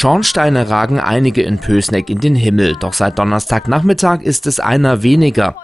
Schornsteine ragen einige in Pösneck in den Himmel, doch seit Donnerstagnachmittag ist es einer weniger.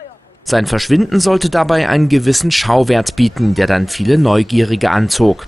Sein Verschwinden sollte dabei einen gewissen Schauwert bieten, der dann viele Neugierige anzog.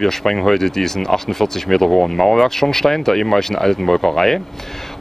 Wir sprengen heute diesen 48 Meter hohen Mauerwerksschornstein der ehemaligen alten Molkerei.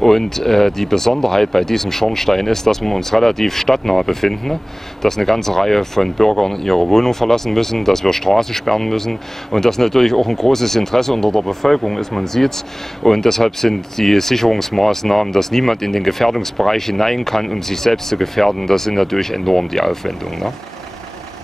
Und äh, die Besonderheit bei diesem Schornstein ist, dass wir uns relativ stadtnah befinden, dass eine ganze Reihe von Bürgern ihre Wohnung verlassen müssen, dass wir Straßen sperren müssen und dass natürlich auch ein großes Interesse unter der Bevölkerung ist, man sieht es. Und deshalb sind die Sicherungsmaßnahmen, dass niemand in den Gefährdungsbereich hinein kann, um sich selbst zu gefährden, das sind natürlich enorm die Aufwendungen. Ne?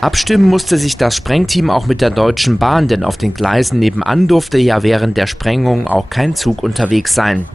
Abstimmen musste sich das Sprengteam auch mit der Deutschen Bahn, denn auf den Gleisen nebenan durfte ja während der Sprengung auch kein Zug unterwegs sein.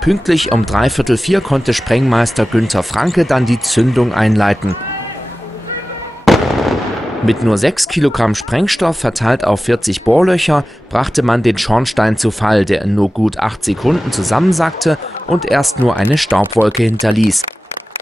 Pünktlich um dreiviertel vier konnte Sprengmeister Günther Franke dann die Zündung einleiten. Mit nur 6 Kilogramm Sprengstoff verteilt auf 40 Bohrlöcher brachte man den Schornstein zu Fall, der in nur gut 8 Sekunden zusammensackte und erst nur eine Staubwolke hinterließ.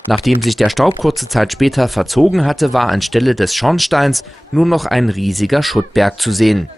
Nachdem sich der Staub kurze Zeit später verzogen hatte, war anstelle des Schornsteins nur noch ein riesiger Schuttberg zu sehen.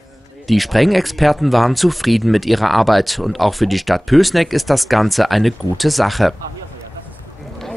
Die Sprengexperten waren zufrieden mit ihrer Arbeit und auch für die Stadt Pösneck ist das Ganze eine gute Sache.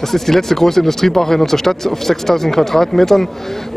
Das ist die letzte große Industriebrache in unserer Stadt auf 6000 Quadratmetern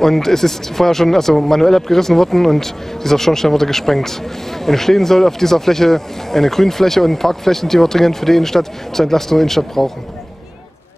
und es ist vorher schon also manuell abgerissen worden und dieser Schornstein wurde gesprengt. Entstehen soll auf dieser Fläche eine Grünfläche und Parkflächen, die wir dringend für die Innenstadt zur Entlastung der Innenstadt brauchen.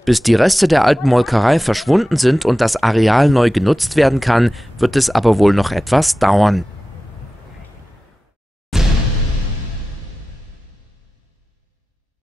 Bis die Reste der alten Molkerei verschwunden sind und das Areal neu genutzt werden kann, wird es aber wohl noch etwas dauern.